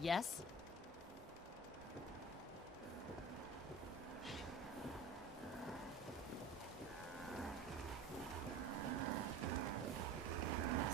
Yes?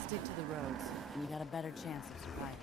Stick to the roads, and you got a better chance of surviving.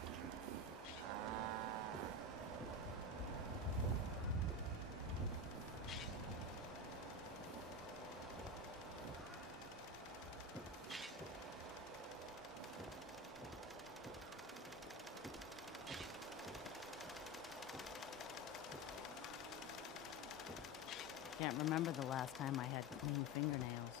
Can't remember the last time I had clean fingernails.